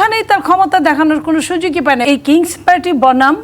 কোনোখানেই তার ক্ষমতা দেখানোর কোনো সুযোগই পায় না। এই কিংস পার্টি বনাম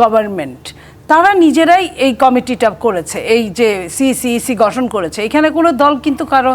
গভর্নমেন্ট তারা নিজেরাই এই কমিটিটা করেছে এই যে সিসিইসি গঠন করেছে। এখানে কোনো দল কিন্তু কারও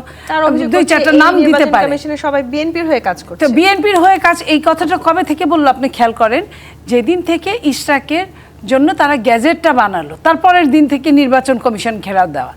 দুই চারটা নাম দিতে পারে। কমিশনে সবাই বিএনপির হয়ে কাজ করছে। তো বিএনপির হয়ে কাজ এই কথাটা কবে থেকে বলল আপনি খেয়াল করেন? যেদিন থেকে ইশরাকের জন্য তারা গ্যাজেটটা বানালো তারপরের দিন থেকে নির্বাচন কমিশন ঘেরাও দেওয়া।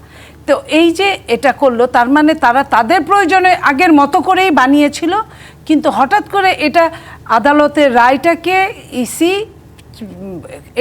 তো এই যে এটা করল তার মানে তারা তাদের প্রয়োজনে আগের মতো করেই বানিয়েছিল কিন্তু হঠাৎ করে এটা আদালতের রায়টাকে ইসি,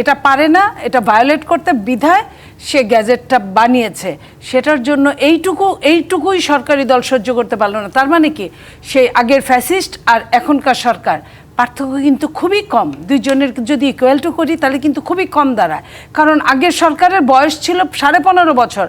এটা পারে না, এটা ভায়োলেট করতে বিধায় সে গ্যাজেটটা বানিয়েছে। সেটার জন্য এইটুকু, এইটুকুই সরকারি দল সহ্য করতে পারল না। তার মানে কি? সেই আগের ফ্যাসিস্ট আর এখনকার সরকার। পার্থক্য কিন্তু খুবই কম। দুইজনের যদি ইকুয়াল টু করি, তাহলে কিন্তু খুবই কম দাঁড়ায়। কারণ আগের সরকারের বয়স ছিল সাড়ে পনেরো বছর।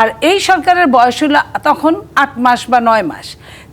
আর এই সরকারের বয়স হলো তখন আট মাস বা নয় মাস।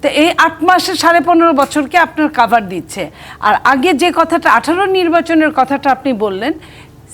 তো এই আট মাসে সাড়ে পনেরো বছরকে আপনার কাভার দিচ্ছে। আর আগে যে কথাটা, আঠারো নির্বাচনের কথাটা আপনি বললেন,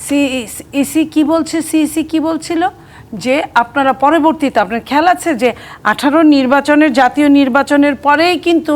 সি ইসি কি বলছে সিইসি কি বলছিল? যে আপনারা পরবর্তীতে, আপনার খেয়াল আছে যে আঠারো নির্বাচনের, জাতীয় নির্বাচনের পরেই কিন্তু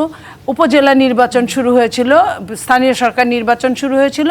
উপজেলা নির্বাচন শুরু হয়েছিল, স্থানীয় সরকার নির্বাচন শুরু হয়েছিল,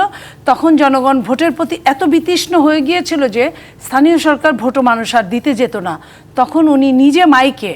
তখন জনগণ ভোটের প্রতি এত বিতৃষ্ণ হয়ে গিয়েছিল যে স্থানীয় সরকার ভোটও মানুষ আর দিতে যেত না। তখন উনি নিজে মাইকে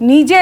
নিজে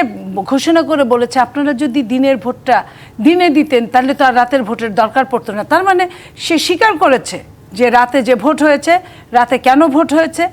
ঘোষণা করে বলেছে, আপনারা যদি দিনের ভোটটা দিনে দিতেন, তাহলে তো আর রাতের ভোটের দরকার পড়তো না। তার মানে সে স্বীকার করেছে যে রাতে যে ভোট হয়েছে, রাতে কেন ভোট হয়েছে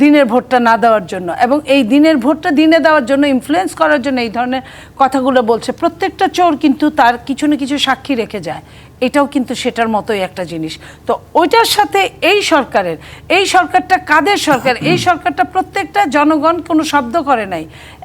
দিনের ভোটটা না দেওয়ার জন্য এবং এই দিনের ভোটটা দিনে দেওয়ার জন্য ইনফ্লুয়েন্স করার জন্য এই ধরনের কথাগুলো বলছে। প্রত্যেকটা চোর কিন্তু তার কিছু না কিছু সাক্ষী রেখে যায়। এটাও কিন্তু সেটার মতোই একটা জিনিস। তো ওইটার সাথে এই সরকারের, এই সরকারটা কাদের সরকার? এই সরকারটা প্রত্যেকটা জনগণ কোনো শব্দ করে নাই।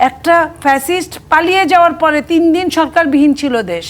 একটা ফ্যাসিস্ট পালিয়ে যাওয়ার পরে তিন দিন সরকারবিহীন ছিল দেশ।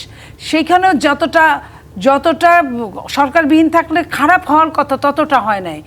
সেইখানেও যতটা যতটা সরকারবিহীন থাকলে খারাপ হওয়ার কথা ততটা হয় নাই।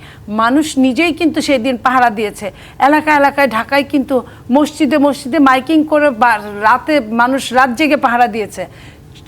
মানুষ নিজেই কিন্তু সেই দিন পাহারা দিয়েছে। এলাকা এলাকায়, ঢাকায় কিন্তু মসজিদে মসজিদে মাইকিং করে বা রাতে মানুষ রাত জেগে পাহারা দিয়েছে।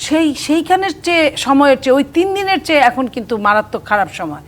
সেই, সেইখানের চেয়ে সময়ের চেয়ে, ওই তিন দিনের চেয়ে এখন কিন্তু মারাত্মক খারাপ সময়।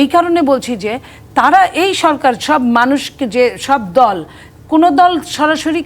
এই কারণে বলছি যে, তারা এই সরকার, সব মানুষকে যে, সব দল, কোনো দল সরাসরি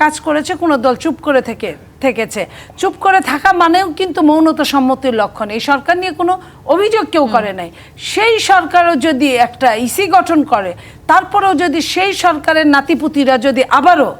কাজ করেছে, কোনো দল চুপ করে থেকে। থেকেছে। চুপ করে থাকা মানেও কিন্তু মৌনতা সম্মতির লক্ষণ। এই সরকার নিয়ে কোনো অভিযোগ কেউ করে নাই। সেই সরকারও যদি একটা ইসি গঠন করে তারপরেও যদি সেই সরকারের নাতিপুতিরা যদি আবারও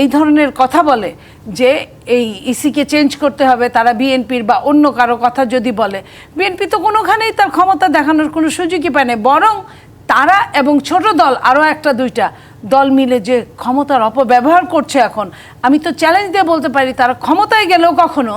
এই ধরনের কথা বলে যে এই ইসিকে চেঞ্জ করতে হবে তারা বিএনপির বা অন্য কারও কথা যদি বলে বিএনপি তো কোনোখানেই তার ক্ষমতা দেখানোর কোনো সুযোগই পায় না বরং তারা এবং ছোট দল আরও একটা দুইটা দল মিলে যে ক্ষমতার অপব্যবহার করছে এখন, আমি তো চ্যালেঞ্জ দিয়ে বলতে পারি, তারা ক্ষমতায় গেলেও কখনো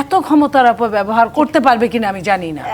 এত ক্ষমতার অপব্যবহার করতে পারবে কিনা আমি জানি না।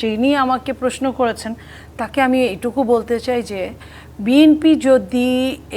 যিনি আমাকে প্রশ্ন করেছেন, তাকে আমি এইটুকু বলতে চাই যে বিএনপি যদি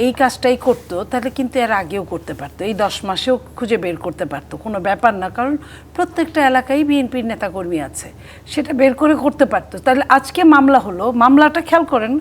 এই কাজটাই করতো, তাহলে কিন্তু এর আগেও করতে পারতো। এই দশ মাসেও খুঁজে বের করতে পারতো। কোনো ব্যাপার না, কারণ প্রত্যেকটা এলাকায় বিএনপির নেতাকর্মী আছে। সেটা বের করে করতে পারতো। তাহলে আজকে মামলা হলো, মামলাটা খেয়াল করেন,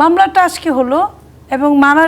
মামলাটা আজকে হলো এবং মারা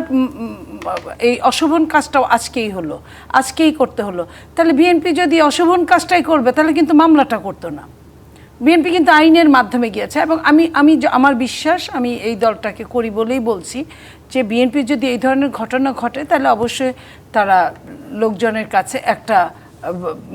এই অশোভন কাজটাও আজকেই হলো, আজকেই করতে হলো। তাহলে বিএনপি যদি অশোভন কাজটাই করবে, তাহলে কিন্তু মামলাটা করতো না। বিএনপি কিন্তু আইনের মাধ্যমে গিয়েছে এবং আমি আমি আমার বিশ্বাস, আমি এই দলটাকে করি বলেই বলছি যে বিএনপি যদি এই ধরনের ঘটনা ঘটে, তাহলে অবশ্যই তারা লোকজনের কাছে একটা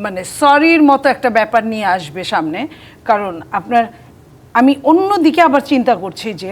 মানে সরির মতো একটা ব্যাপার নিয়ে আসবে সামনে। কারণ আপনার, আমি অন্য দিকে আবার চিন্তা করছি যে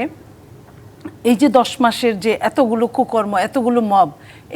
এই যে দশ মাসের যে এতগুলো কুকর্ম, এতগুলো মব,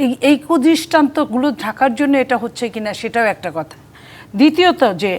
এই এই কুদৃষ্টান্তগুলো ঢাকার জন্য এটা হচ্ছে কিনা সেটাও একটা কথা। দ্বিতীয়ত যে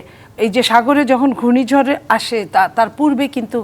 এই যে সাগরে যখন ঘূর্ণিঝড় আসে, তা, তার পূর্বে কিন্তু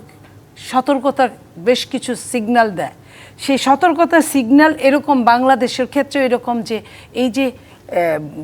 সতর্কতার বেশ কিছু সিগনাল দেয়। সেই সতর্কতার সিগন্যাল এরকম বাংলাদেশের ক্ষেত্রে এরকম যে, এই যে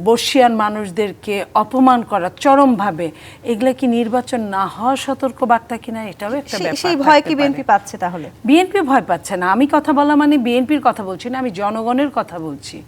বর্ষিয়ান মানুষদেরকে অপমান করা চরমভাবে এগুলা কি নির্বাচন না হওয়ার সতর্ক বার্তা কিনা এটাও একটা সেই- ব্যাপার সেই ভয় কি বিএনপি পাচ্ছে তাহলে? বিএনপি ভয় পাচ্ছে না। আমি কথা বলা মানে বিএনপির কথা বলছি না আমি জনগণের কথা বলছি।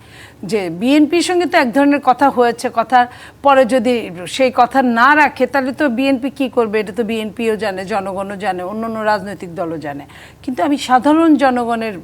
যে বিএনপির সঙ্গে তো এক ধরনের কথা হয়েছে কথার পরে যদি সেই কথা না রাখে তাহলে তো বিএনপি কি করবে? এটা তো বিএনপিও জানে জনগণও জানে অন্য অন্য রাজনৈতিক দলও জানে। কিন্তু আমি সাধারণ জনগণের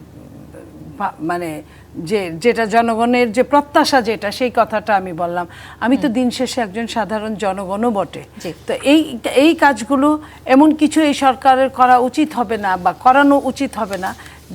মানে যে যেটা জনগণের যে প্রত্যাশা যেটা সেই কথাটা আমি বললাম। আমি তো দিন শেষে একজন সাধারণ জনগণও বটে। তো এই এই কাজগুলো এমন কিছু এই সরকারের করা উচিত হবে না বা করানো উচিত হবে না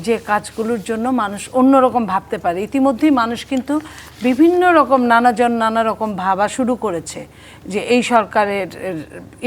যে কাজগুলোর জন্য মানুষ অন্যরকম ভাবতে পারে। ইতিমধ্যেই মানুষ কিন্তু বিভিন্ন রকম নানাজন নানা রকম ভাবা শুরু করেছে যে এই সরকারের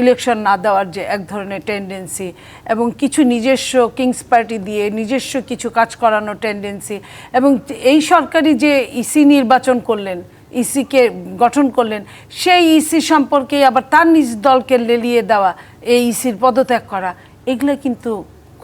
ইলেকশন না দেওয়ার যে এক ধরনের টেন্ডেন্সি এবং কিছু নিজস্ব কিংস পার্টি দিয়ে নিজস্ব কিছু কাজ করানোর টেন্ডেন্সি এবং এই সরকারি যে ইসি নির্বাচন করলেন ইসিকে গঠন করলেন, সেই ইসি সম্পর্কে আবার তার নিজ দলকে লেলিয়ে দেওয়া, এই ইসির পদত্যাগ করা, এগুলো কিন্তু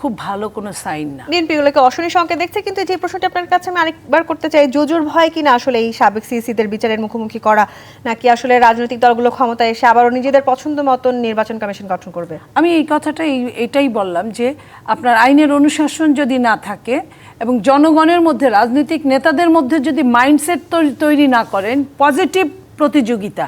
খুব ভালো কোনো সাইন না। বিএনপি গুলোকে অশনি সংকেত দেখছে কিন্তু যে প্রশ্নটা আপনার কাছে আমি আরেকবার করতে চাই জোজোর ভয় কিনা আসলে এই সাবেক সিসিদের বিচারের মুখোমুখি করা নাকি আসলে রাজনৈতিক দলগুলো ক্ষমতায় এসে আবারও নিজেদের পছন্দ মতন নির্বাচন কমিশন গঠন করবে? আমি এই কথাটা এটাই বললাম যে আপনার আইনের অনুশাসন যদি না থাকে এবং জনগণের মধ্যে রাজনৈতিক নেতাদের মধ্যে যদি মাইন্ডসেট তৈরি না করেন পজিটিভ প্রতিযোগিতা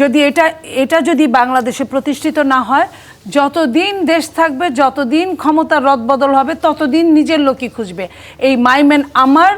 যদি এটা এটা যদি বাংলাদেশে প্রতিষ্ঠিত না হয় যতদিন দেশ থাকবে যতদিন ক্ষমতার রদবদল হবে ততদিন নিজের লোকই খুঁজবে। এই মাইম্যান আমার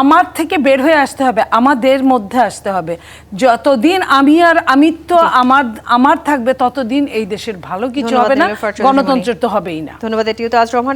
আমার থেকে বের হয়ে আসতে হবে আমাদের মধ্যে আসতে হবে। যতদিন আমি আর আমিত্ব আমার আমার থাকবে ততদিন এই দেশের ভালো কিছু হবে না। গণতন্ত্র তো হবেই না। ধন্যবাদ এটিও তাজ রহমান।